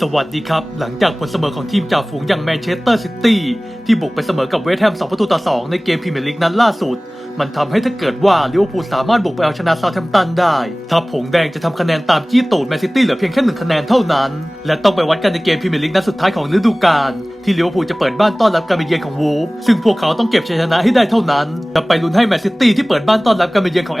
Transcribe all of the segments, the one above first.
สวัสดีครับ หลังจากผลเสมอของทีมจ่าฝูงอย่างแมนเชสเตอร์ซิตี้ที่บุกไปเสมอกับเวสต์แฮม 2 ประตูต่อ 2 ในเกมพรีเมียร์ลีกนั้นล่าสุด มันทำให้ถ้าเกิดว่าลิเวอร์พูลสามารถบุกไปเอาชนะซาแ a มป์ตันได้ ถ้าผงแดงจะทำคะแนนตามจี้ตูดแมนซิตี้เหลือเพียงแค่หนึ่งคะแนนเท่านั้น และต้องไปวัดกันในเกมพรีเมียร์ลีกนัดสุดท้ายของฤดูกาลที่ลิเวอร์พูลจะเปิดบ้านต้อนรับการเยือนของวูฟซึ่งพวกเขาต้องเก็บชัยชนะให้ได้เท่านั้นและไปลุ้นให้แมนซิตี้ที่เปิดบ้านต้อนรับการเยือนของแ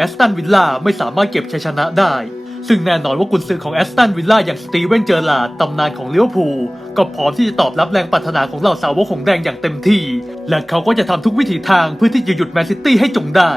อสตันวิลล่าไม่สามารถเก็บชัยชนะได้ ซึ่งแน่นอนว่ากุนซือของแอสตันวิลล่าอย่างสตีเวนเจอร์ลาดตำนานของลิเวอร์พูลก็พร้อมที่จะตอบรับแรงปรารถนาของเหล่าสาวกของแดงอย่างเต็มที่ และเขาก็จะทำทุกวิถีทางเพื่อที่จะหยุดแมนซิตี้ให้จงได้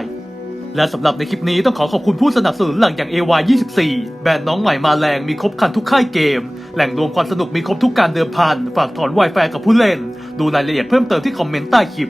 และสำหรับในคลิปนี้ต้องขอขอบคุณผู้สนับสนุนหลักอย่าง AY24 แบรนด์น้องใหม่มาแรงมีครบครันทุกค่ายเกม แหล่งรวมความสนุกมีครบทุกการเดิมพัน ฝากถอน Wi-Fi กับผู้เล่น ดูรายละเอียดเพิ่มเติมที่คอมเมนต์ใต้คลิป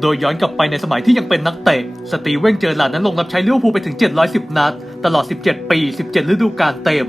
โดยย้อนกลับไปในสมัยที่ยังเป็นนักเตะ สตีเวนเจอร์ลาดนั้นลงรับใช้ลิเวอร์พูลไปถึง 710 นัด ตลอด 17 ปี 17 ฤดูกาลเต็ม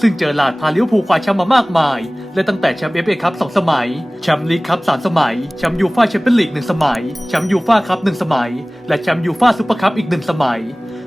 ซึ่งเจอร์ลาดพาลิเวพูคว้าแชมป์มามากมาย และตั้งแต่แชมป์เอฟเอคัพ2สมัย แชมป์ลีกคัพ3สมัย แชมป์ยูฟ่าแชมเปี้ยนลีก1สมัย แชมป์ยูฟ่าคัพ1สมัย และแชมป์ยูฟ่าซูเปอร์คัพอีก1สมัย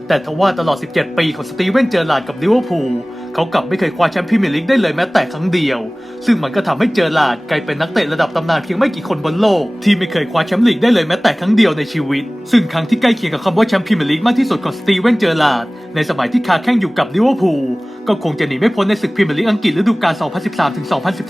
แต่ทว่าตลอด 17 ปีของสตีเวนเจอร์ลาดกับลิเวอร์พูล เขากลับไม่เคยคว้าแชมป์พรีเมียร์ลีกได้เลยแม้แต่ครั้งเดียว ซึ่งมันก็ทำให้เจอร์ลาดกลายเป็นนักเตะระดับตำนานเพียงไม่กี่คนบนโลก ที่ไม่เคยคว้าแชมป์ลีกได้เลยแม้แต่ครั้งเดียวในชีวิต ซึ่งครั้งที่ใกล้เคียงกับคำว่าแชมป์พรีเมียร์ลีกมากที่สุดของสตีเวนเจอร์ลาดในสมัยที่คาแข่งอยู่กับลิเวอร์พูลก็คงจะหนีไม่พ้นในศึกพรีเมียร์ลีกอังกฤษฤดูกาล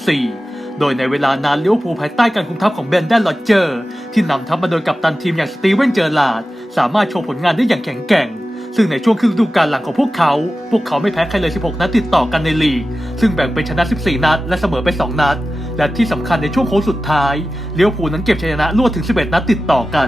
2013-2014โดยในเวลานั้นลิเวอร์พูลภายใต้การคุมทัพของเบนแดนลอดเจอร์ ที่นำทัพมาโดยกัปตันทีมอย่างสตีเวนเจอร์ลาด สามารถโชว์ผลงานได้อย่างแข็งแกร่ง ซึ่งในช่วงครึ่งฤดูกาลหลังของพวกเขา พวกเขาไม่แพ้ใครเลย 16 นัดติดต่อกันในลีก ซึ่งแบ่งเป็นชนะ 14 นัด และเสมอไป 2 นัด และที่สำคัญในช่วงโค้งสุดท้ายลิเวอร์พูลนั้นเก็บชัยชนะรวดถึง 11 นัดติดต่อกัน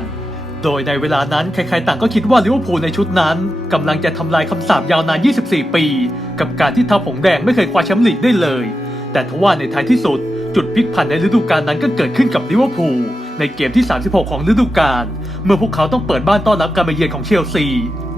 โดยในเวลานั้นใครๆต่างก็คิดว่าลิเวอร์พูลในชุดนั้นกำลังจะทำลายคำสาปยาวนาน 24 ปี กับการที่ทัพผงแดงไม่เคยคว้าแชมป์ลีกได้เลย แต่ทว่าในท้ายที่สุด จุดพลิกผันในฤดูกาลนั้นก็เกิดขึ้นกับลิเวอร์พูลในเกมที่ 36 ของฤดูกาล เมื่อพวกเขาต้องเปิดบ้านต้อนรับการมาเยือนของเชลซี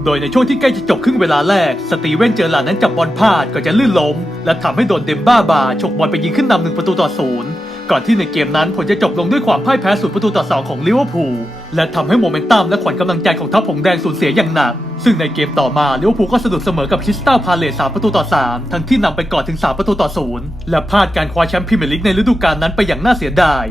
โดยในช่วงที่ใกล้จะจบครึ่งเวลาแรก สตีเวนเจอร์ลานั้นจับบอลพลาดก็จะลื่นล้ม และทำให้โดนเดมบ้าบาฉกบอลไปยิงขึ้นนำหนึ่งประตูต่อศูนย์ ก่อนที่ในเกมนั้นผลจะจบลงด้วยความพ่ายแพ้ศูนย์ประตูต่อสองของลิเวอร์พูลและทำให้โมเมนตัมและขวัญกำลังใจของทัพผงแดงสูญเสียอย่างหนัก ซึ่งในเกมต่อมาลิเวอร์พูลก็สะดุดเสมอกับคริสตัลพาเลสสามประตูต่อสามทั้งที่นำไปก่อนถึงสามประตูต่อศูนย์และพลาดการคว้าแชมป์พรีเมียร์ลีกในฤดูกาลนั้นไปอย่างน่าเสียดาย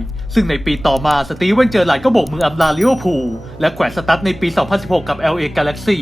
ซึ่งในปีต่อมาสตีเวนเจอร์ไลท์ก็โบกมืออำลาลิเวอร์พูลและแขวนสตั๊ดในปี 2016 กับ LA Galaxy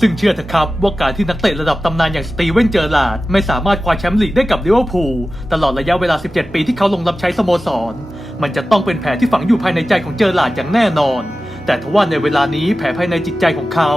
ซึ่งเชื่อเถอะครับว่าการที่นักเตะระดับตำนานอย่างสตีเวนเจอร์ลาดไม่สามารถคว้าแชมป์ลีกได้กับลิเวอร์พูลตลอดระยะเวลา 17 ปีที่เขาลงรับใช้สโมสร มันจะต้องเป็นแผลที่ฝังอยู่ภายในใจของเจอร์ลาดอย่างแน่นอน แต่ทว่าในเวลานี้แผลภายในจิตใจของเขา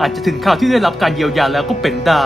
อาจจะถึงข่าวที่ได้รับการเยียวยาแล้วก็เป็นได้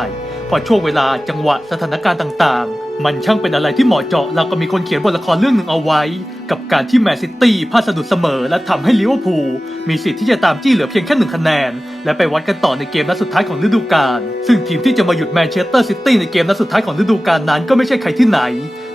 พอช่วงเวลาจังหวะสถานการณ์ต่างๆ มันช่างเป็นอะไรที่เหมาะเจาะแล้วก็มีคนเขียนบทละครเรื่องหนึ่งเอาไว้ กับการที่แมนซิตี้พลาดสะดุดเสมอ และทำให้ลิเวอร์พูลมีสิทธิ์ที่จะตามจี้เหลือเพียงแค่หนึ่งคะแนน และไปวัดกันต่อในเกมนัดสุดท้ายของฤดูกาลซึ่งทีมที่จะมาหยุดแมนเชสเตอร์ซิตี้ในเกมนัดสุดท้ายของฤดูกาลนั้นก็ไม่ใช่ใครที่ไหน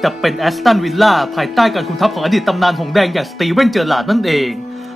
แต่เป็นแอสตันวิลล่าภายใต้การคุมทัพของอดีตตำนานหงแดงอย่างสตีเวนเจอร์ลาดนั่นเอง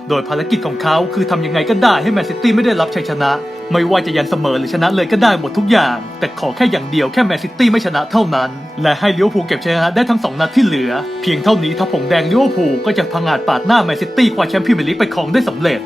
โดยภารกิจของเขาคือทำยังไงก็ได้ให้แมนซิตี้ไม่ได้รับชัยชนะ ไม่ว่าจะยันเสมอหรือชนะเลยก็ได้หมดทุกอย่าง แต่ขอแค่อย่างเดียวแค่แมนซิตี้ไม่ชนะเท่านั้น และให้ลิเวอร์พูลเก็บชนะได้ทั้งสองนัดที่เหลือ เพียงเท่านี้ทัพผงแดงลิเวอร์พูลก็จะพังอาจปาดหน้าแมนซิตี้คว้าแชมป์พรีเมียร์ลีกไปครองได้สำเร็จ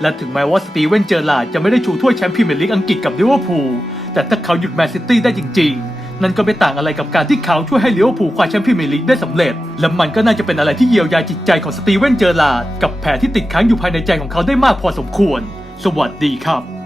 และถึงแม้ว่าสตีเวนเจอร์ลาร์ดจะไม่ได้ชูถ้วยแชมป์พรีเมียร์ลีกอังกฤษกับลิเวอร์พูลแต่ถ้าเขาหยุดแมนซิตี้ได้จริงๆ นั่นก็ไม่ต่างอะไรกับการที่เขาช่วยให้ลิเวอร์พูลคว้าแชมป์พรีเมียร์ลีกได้สำเร็จ และมันก็น่าจะเป็นอะไรที่เยียวยาจิตใจของสตีเวนเจอร์ลากับแผลที่ติดค้างอยู่ภายในใจของเขาได้มากพอสมควร สวัสดีครับ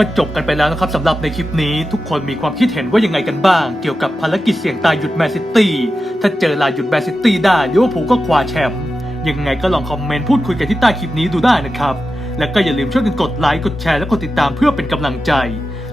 ก็จบกันไปแล้วนะครับสำหรับในคลิปนี้ทุกคนมีความคิดเห็นว่ายังไงกันบ้าง เกี่ยวกับภารกิจเสี่ยงตายหยุดแมนซิตี้ถ้าเจอลาหยุดแมนซิตี้ได้ลิเวอร์พูลก็คว้าแชมป์ยังไงก็ลองคอมเมนต์พูดคุยกันที่ใต้คลิปนี้ดูได้นะครับ และก็อย่าลืมช่วยกันกดไลค์กดแชร์และกดติดตามเพื่อเป็นกำลังใจ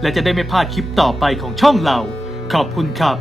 และจะได้ไม่พลาดคลิปต่อไปของช่องเรา ขอบคุณครับ